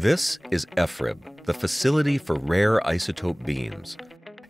This is FRIB, the Facility for Rare Isotope Beams.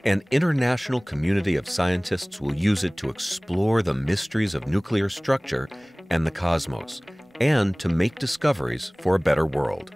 An international community of scientists will use it to explore the mysteries of nuclear structure and the cosmos, and to make discoveries for a better world.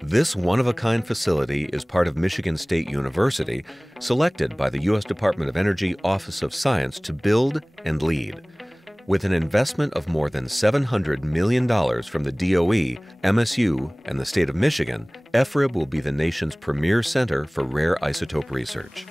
This one-of-a-kind facility is part of Michigan State University, selected by the U.S. Department of Energy Office of Science to build and lead. With an investment of more than $700 million from the DOE, MSU, and the state of Michigan, FRIB will be the nation's premier center for rare isotope research.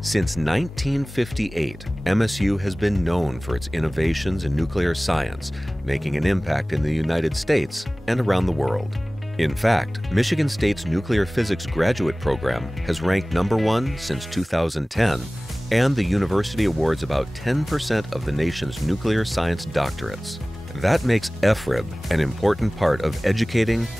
Since 1958, MSU has been known for its innovations in nuclear science, making an impact in the United States and around the world. In fact, Michigan State's nuclear physics graduate program has ranked number one since 2010 and the university awards about 10% of the nation's nuclear science doctorates. That makes FRIB an important part of educating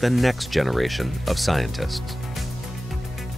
the next generation of scientists.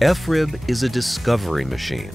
FRIB is a discovery machine.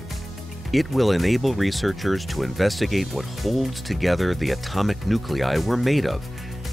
It will enable researchers to investigate what holds together the atomic nuclei we're made of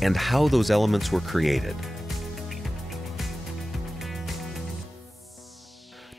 and how those elements were created.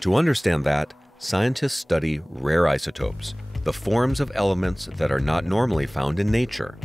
To understand that, scientists study rare isotopes, the forms of elements that are not normally found in nature.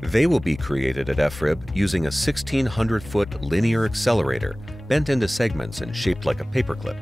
They will be created at FRIB using a 1600-foot linear accelerator bent into segments and shaped like a paperclip.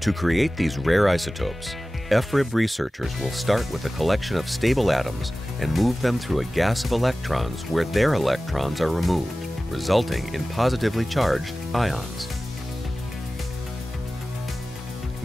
To create these rare isotopes, FRIB researchers will start with a collection of stable atoms and move them through a gas of electrons where their electrons are removed, resulting in positively charged ions.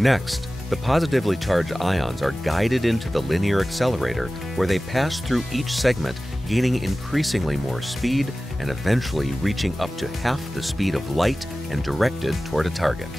Next, the positively charged ions are guided into the linear accelerator where they pass through each segment, gaining increasingly more speed and eventually reaching up to half the speed of light and directed toward a target.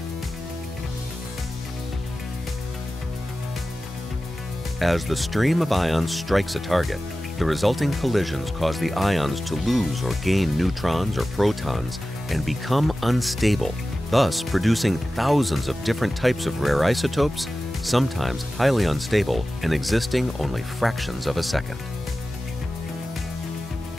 As the stream of ions strikes a target, the resulting collisions cause the ions to lose or gain neutrons or protons and become unstable, thus producing thousands of different types of rare isotopes, sometimes highly unstable and existing only fractions of a second.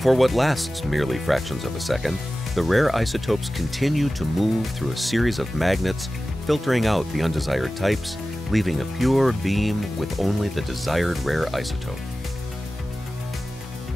For what lasts merely fractions of a second, the rare isotopes continue to move through a series of magnets, filtering out the undesired types, leaving a pure beam with only the desired rare isotope.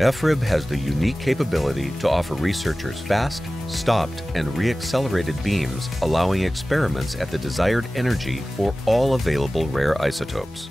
FRIB has the unique capability to offer researchers fast, stopped, and reaccelerated beams, allowing experiments at the desired energy for all available rare isotopes.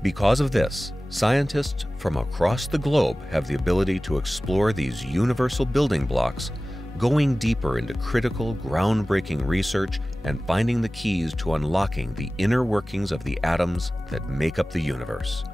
Because of this, scientists from across the globe have the ability to explore these universal building blocks going deeper into critical, groundbreaking research and finding the keys to unlocking the inner workings of the atoms that make up the universe.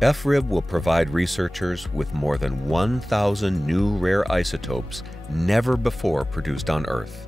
FRIB will provide researchers with more than 1,000 new rare isotopes never before produced on Earth.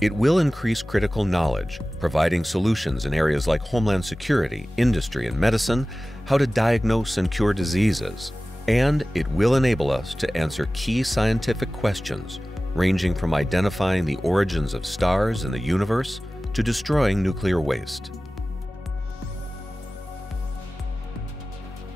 It will increase critical knowledge, providing solutions in areas like homeland security, industry, and medicine, how to diagnose and cure diseases, and it will enable us to answer key scientific questions, ranging from identifying the origins of stars in the universe to destroying nuclear waste.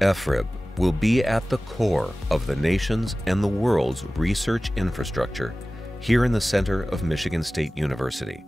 FRIB will be at the core of the nation's and the world's research infrastructure here in the center of Michigan State University,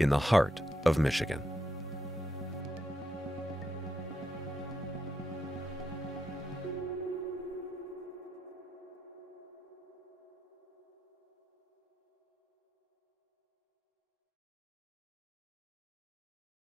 in the heart of Michigan.